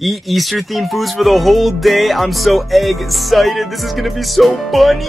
eat Easter themed foods for the whole day. I'm so excited. This is gonna be so funny.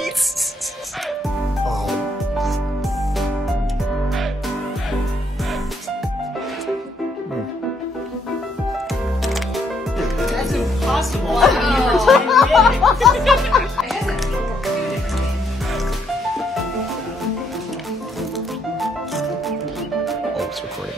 That's impossible. oh, it's recording.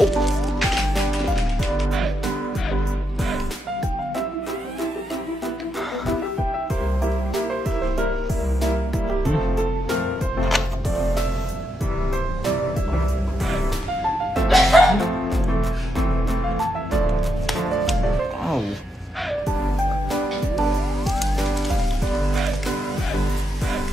Oh.